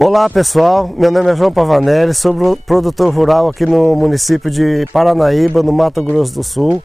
Olá pessoal, meu nome é João Pavanelli, sou produtor rural aqui no município de Paranaíba, no Mato Grosso do Sul,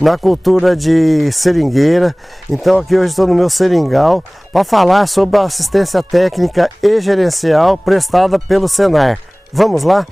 na cultura de seringueira. Então aqui hoje estou no meu seringal para falar sobre a assistência técnica e gerencial prestada pelo Senar. Vamos lá?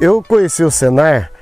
Eu conheci o Senar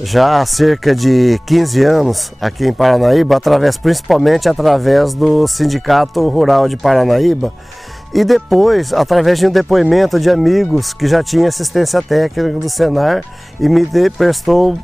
já há cerca de 15 anos aqui em Paranaíba, através, principalmente através do Sindicato Rural de Paranaíba e depois através de um depoimento de amigos que já tinham assistência técnica do Senar e me prestou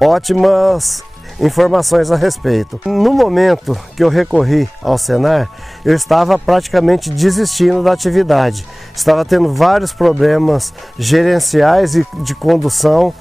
ótimas informações a respeito. No momento que eu recorri ao Senar, eu estava praticamente desistindo da atividade. Estava tendo vários problemas gerenciais e de condução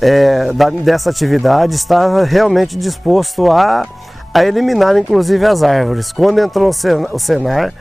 é, da, dessa atividade estava realmente disposto a, a eliminar inclusive as árvores. Quando entrou o Senar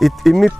e, e me,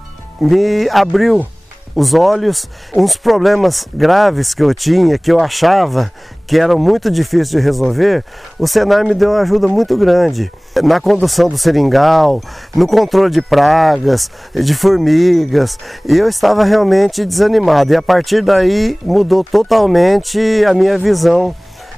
me abriu os olhos, uns problemas graves que eu tinha, que eu achava que eram muito difíceis de resolver, o Senar me deu uma ajuda muito grande na condução do seringal, no controle de pragas, de formigas, e eu estava realmente desanimado. E a partir daí mudou totalmente a minha visão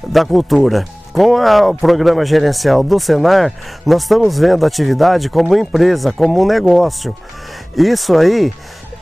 da cultura. Com o programa gerencial do Senar, nós estamos vendo a atividade como empresa, como um negócio. Isso aí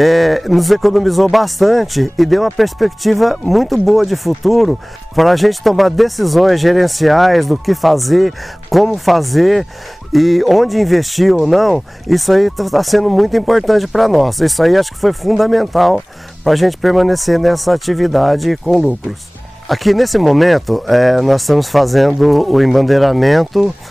é, nos economizou bastante e deu uma perspectiva muito boa de futuro para a gente tomar decisões gerenciais do que fazer, como fazer e onde investir ou não. Isso aí está sendo muito importante para nós. Isso aí acho que foi fundamental para a gente permanecer nessa atividade com lucros. Aqui nesse momento é, nós estamos fazendo o embandeiramento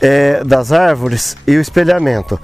é, das árvores e o espelhamento.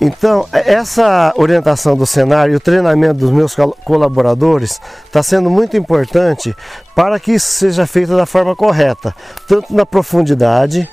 Então, é, essa orientação do cenário e o treinamento dos meus colaboradores está sendo muito importante para que isso seja feito da forma correta, tanto na profundidade,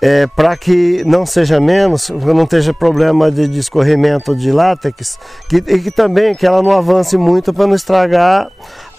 é, para que não seja menos, não esteja problema de, escorrimento de látex, que, e que também que ela não avance muito para não estragar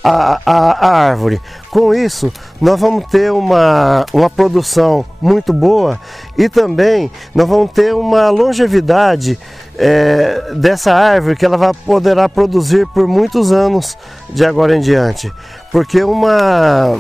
a, a, a, árvore. Com isso, nós vamos ter uma, uma produção muito boa e também nós vamos ter uma longevidade é, dessa árvore que ela vai poderá produzir por muitos anos de agora em diante. Porque uma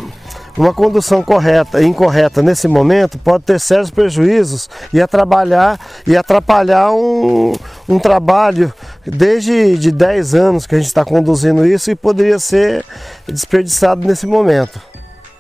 uma condução correta e incorreta nesse momento pode ter sérios prejuízos e atrapalhar, e atrapalhar um, um trabalho desde de 10 anos que a gente está conduzindo isso e poderia ser desperdiçado nesse momento.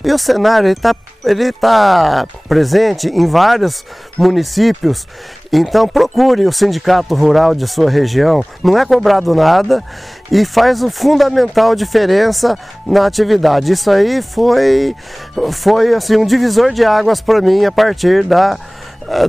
E o cenário está ele tá presente em vários municípios, então procure o sindicato rural de sua região, não é cobrado nada e faz uma fundamental diferença na atividade. Isso aí foi, foi assim, um divisor de águas para mim a partir da,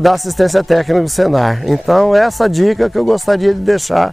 da assistência técnica do Senar. Então essa dica que eu gostaria de deixar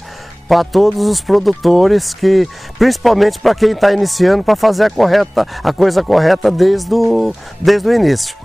para todos os produtores que, principalmente para quem está iniciando, para fazer a correta, a coisa correta desde o, desde o início.